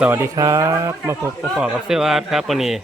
สวัสดีครับ มาพบมาพอกับเซลอาร์ตครับวันนี้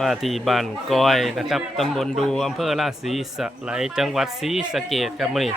มาที่บ้านกอยนะครับตำบลดูอำเภอราศีสะไหลจังหวัดศรีสะเกดครับวันนี้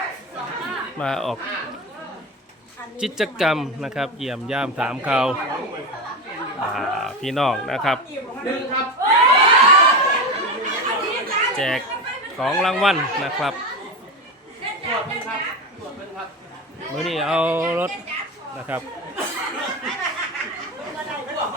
มาออกกิจกรรมนะครับเยี่ยมย่ามถามข่าวอ่าพี่น้องนะครับ แจกของรางวัลนะครับมื่อนี้เอารถ นะครับ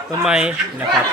ต้นไมนะครับ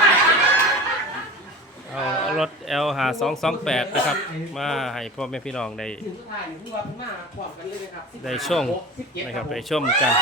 เอารถ L หา228 นะครับ มาให้พ่อแม่พี่น้องได้ถึงสุดท้ายนี่คือว่าเพิ่งนะครับได้ช่วง17นะครับได้ชมกัน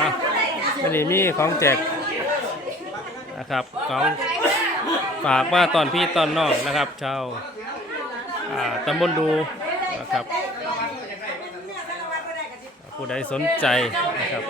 นะวันนี้มีของแจก นะครับเของฝากมาตอนพี่ตอนน้องนะครับชาวตำบลดูนะครับผู้ใดสนใจนะครับ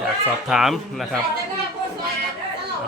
อยากสอบถามนะครับ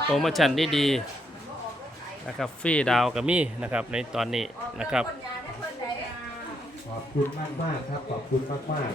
โปรโมชั่นดีๆนะครับฟรีดาวกับมี่นะครับในตอนนี้นะครับ ขอบคุณมากมากๆครับ ขอบคุณมากมาก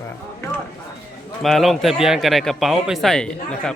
ๆมาลงทะเบียนกระไดกระเป๋าไปใส่นะครับ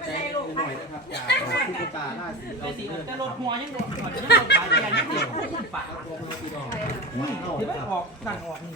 หน่อยนะครับจากตุ๊กตาล่าสีเราสีแต่รถหัวยังโดนหัวยังโดนปลายยังเกี่ยวปากตัวมือพี่น้องที่มันออกสั่งออกนี่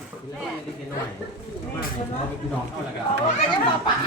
เล็กๆน้อยๆมาให้พ่อพี่น้องเอาละกันก็จะบอกปาก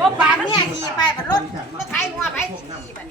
บอกปากเนี่ยขี่ไปบัดรถรถไทยหัวไปสิขี่บัด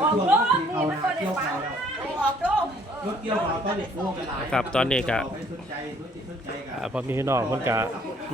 ออกรถเอานะเกี่ยวเขาแล้วออกโดม รถเกี่ยวเขาตอนเด็กโลกกันหลายครับตอนนี้ก็ไม่สนใจรถติดสนใจกัอ่าพอมีพี่น้องเพิ่นก็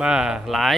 มาหลาย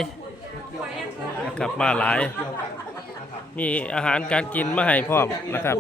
นะครับมาหลาย มีอาหารการกินมาให้พร้อมนะครับ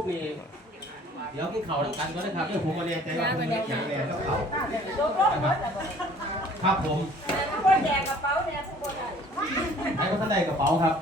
เดี๋ยวกินเขาแล้วกันก็ได้ครับเดี๋ยวผมมาเรียนใจว่าผมเรียนอย่างแรงก็เขาครับผมคนแดงกระเป๋าเนี่ยทุกคนเลยให้คนท่านใดกระเป๋าครับ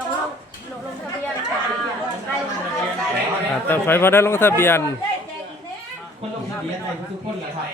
ต้องลงลงทะเบียนค่ะให้ลงทะเบียนได้อ่าแต่ไฟพอได้ลงทะเบียน ได้แจกอีกแน่ คนลงทะเบียนได้ทุกคนแหละครับ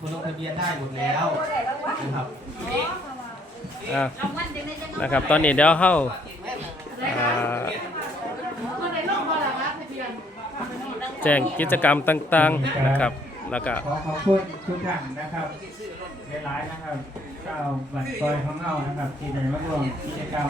คนลงทะเบียนได้หมดแล้วนะครับอ่านะครับ ตอนนี้เดี๋ยวเข้าอ่าแจ้งกิจกรรมต่างๆนะครับ แล้วก็ ขอขอบคุณทุกท่านนะครับหลายๆนะครับเจ้าบัตรซอยของเรานะครับที่ได้มาร่วมกิจกรรม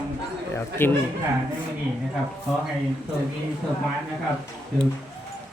เดี๋ยวกิน สินค้าในวันนี้นะครับ ขอให้โชคดีโชคมันนะครับถือ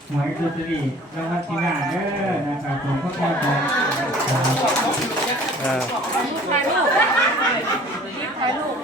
หวยลอตเตอรี่แล้วก็ที่งานเด้อนะครับผมก็ขอขอบคุณอ่ายรูป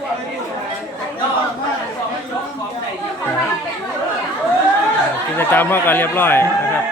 กิจกรรมเข้ากันเรียบร้อยนะครับ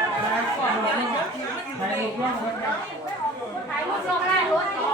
ใครรู้เรื่องคนครับถ่ายรูปลงได้รถต่อ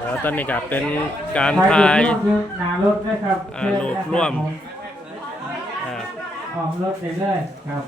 เดี๋ยวตอนนี้ก็เป็นการใครถ่ายรู้เรื่องคือหนารถนะครับอ่ารูปร่วมอ่า ออกรถไปเลยครับ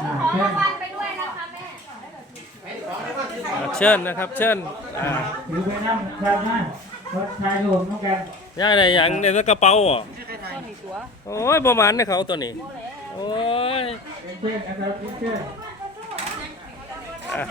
อ่าเชิญไปด้วยนะคะแม่ อ่าเชิญนะครับ เชิญอ่าถือไปนั่งครับนะรถชายรวมต้องกันย่าได้หยังในกระเป๋าอะโอ้ยประมาณในเขาตัวนี้ โอ้ยเป็นเพื่อนนะครับเป็นเพื่อนอะ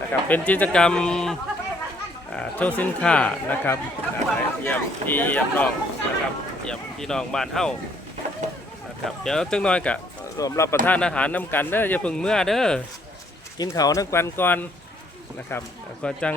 นะครับเป็นกิจกรรมอ่า โชว์สินค้านะครับเยี่ยมพี่เยี่ยมน้องนะครับเยี่ยมพี่น้องบ้านเฮานะครับเดี๋ยวจังน้อยกะรวมรับประทานอาหารน้ำกันเด้ออย่าพึ่งเมื่อเด้อกินเขาน้ำกันก่อนนะครับก็จัง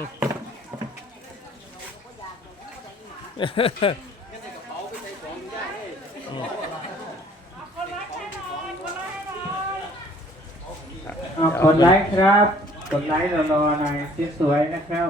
เอากดไลค์ครับ กดไลค์รอๆหน่อยสวยๆนะครับ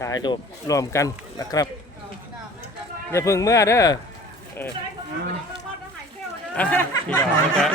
ถ่ายรูปรวมกันนะครับอย่าเพึ่งเมื่อเด้อเอออะพี่น้องนะครับ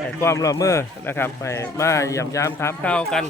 ให้ความร่วมมือนะครับ ไปมาเยี่ยมยามถามข่าวกัน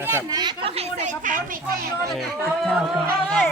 นะครับก็ให้ใส่ข้าวไม่แก่เออข้าวก่อนนะครับ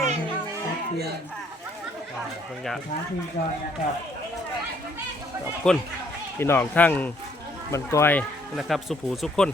เตียมอ่าเพิ่นก็สถานที่ก่อนนะครับขอบคุณพี่น้องทั้งบันกอยนะครับ สุผูสุขคน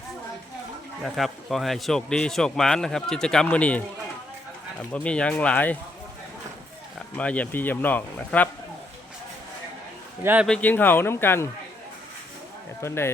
นะครับขอให้โชคดีโชคหมานนะครับกิจกรรมมื้อนี้ บ่มียังหลายมาเยี่ยมพี่เยี่ยมน้องนะครับยายไปกินข้าวน้ำกันเพิ่นได้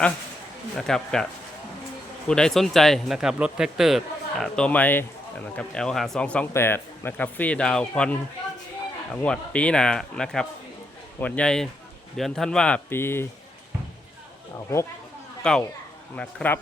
อะนะครับกะผู้ใดสนใจนะครับรถแท็กเตอร์อ่ตัวใหม่นะครับ L หา228นะครับฟรีดาวน์ผ่อนอ่างวดปีหน้านะครับงวดใหญ่เดือนท่านว่าปีหกเก้านะครับ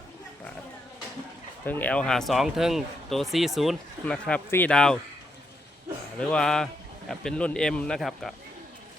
อ่าถึง L หา2ถึงตัว40นะครับฟรีดาว หรือว่าเป็นรุ่น M นะครับกับ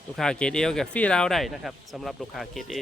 ลูกค้าเกรดเอกับฟรีดาวได้นะครับสำหรับลูกค้าเกรดเอ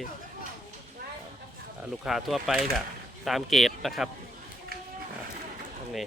ลูกค้าทั่วไปก็ตามเกรดนะครับตรงนี้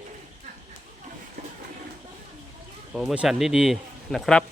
โปรโมชั่นดีๆนะครับ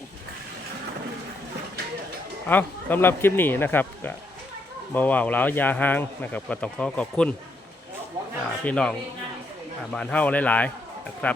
เอาสำหรับคลิปนี้นะครับก็บาว่าแล้วยาหางนะครับก็ต้องขอขอบคุณ พี่น้องอบ้านเฮาหลายๆนะครับ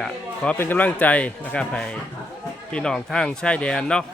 ก็ขอเป็นกำลังใจนะครับให้พี่น้องทางชายแดนเนาะ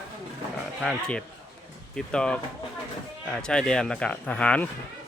อ่าทางเขตติดต่ออชายแดนและก็ทหาร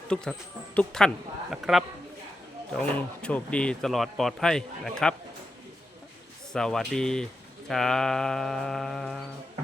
ทุกททุกท่านนะครับ จงโชคดีตลอดปลอดภัยนะครับ สวัสดีครับ